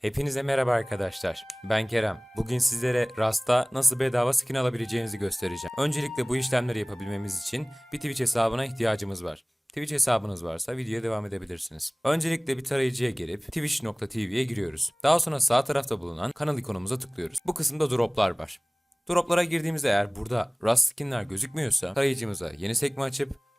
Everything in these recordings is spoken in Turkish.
Hepinize merhaba arkadaşlar. Ben Kerem. Bugün sizlere Rust'ta nasıl bedava skin alabileceğinizi göstereceğim. Öncelikle bu işlemleri yapabilmemiz için bir Twitch hesabına ihtiyacımız var. Twitch hesabınız varsa videoya devam edebilirsiniz. Öncelikle bir tarayıcıya gelip twitch.tv'ye giriyoruz. Daha sonra sağ tarafta bulunan kanal ikonumuza tıklıyoruz. Bu kısımda droplar var. Droplara girdiğimizde eğer burada Rust skinler gözükmüyorsa tarayıcımıza yeni sekme açıp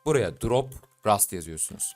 buraya drop Rust yazıyorsunuz.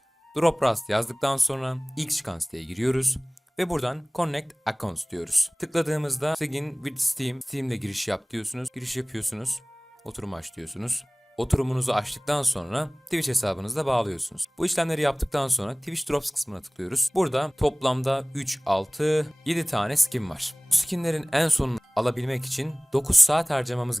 Drop Rust yazdıktan sonra ilk çıkan siteye giriyoruz ve buradan Connect Accounts diyoruz. Tıkladığımızda Sign with Steam, Steam'le giriş yap diyorsunuz. Giriş yapıyorsunuz. Oturum aç diyorsunuz. Oturumunuzu açtıktan sonra Twitch hesabınızda bağlıyorsunuz. Bu işlemleri yaptıktan sonra Twitch Drops kısmına tıklıyoruz. Burada toplamda 3, 6, 7 tane skin var. Bu skinlerin en sonunu alabilmek için 9 saat harcamamız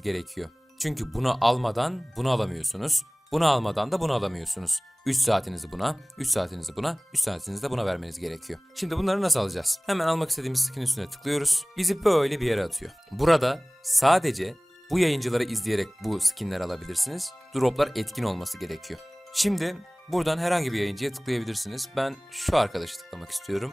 gerekiyor. Çünkü bunu almadan bunu alamıyorsunuz. Bunu almadan da bunu alamıyorsunuz. 3 saatinizi buna, 3 saatinizi buna, 3 saatinizi de buna vermeniz gerekiyor. Şimdi bunları nasıl alacağız? Hemen almak istediğimiz skin üstüne tıklıyoruz. Bizi böyle bir yere atıyor. Burada sadece bu yayıncıları izleyerek bu skinleri alabilirsiniz. Droplar etkin olması gerekiyor. Şimdi buradan herhangi bir yayıncıya tıklayabilirsiniz. Ben şu arkadaşı tıklamak istiyorum.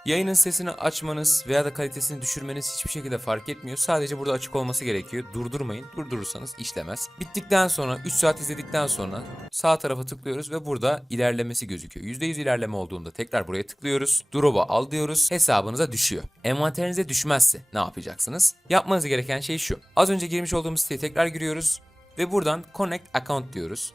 Yayının sesini açmanız veya da kalitesini düşürmeniz hiçbir şekilde fark etmiyor. Sadece burada açık olması gerekiyor. Durdurmayın. Durdurursanız işlemez. Bittikten sonra 3 saat izledikten sonra sağ tarafa tıklıyoruz ve burada ilerlemesi gözüküyor. %100 ilerleme olduğunda tekrar buraya tıklıyoruz. Drop'u al diyoruz. Hesabınıza düşüyor. Envanterinize düşmezse ne yapacaksınız? Yapmanız gereken şey şu. Az önce girmiş olduğumuz siteye tekrar giriyoruz ve buradan Connect Account diyoruz.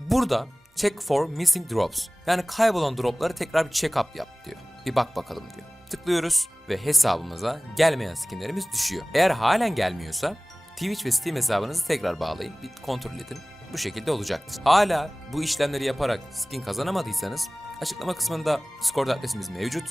Burada check for missing drops. Yani kaybolan dropları tekrar bir check up yap diyor. Bir bak bakalım diyor. Tıklıyoruz ve hesabımıza gelmeyen skinlerimiz düşüyor. Eğer halen gelmiyorsa Twitch ve Steam hesabınızı tekrar bağlayın. Bir kontrol edin. Bu şekilde olacaktır. Hala bu işlemleri yaparak skin kazanamadıysanız açıklama kısmında Discord adresimiz mevcut.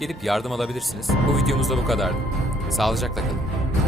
Gelip yardım alabilirsiniz. Bu videomuzda bu kadardı. Sağlıcakla kalın.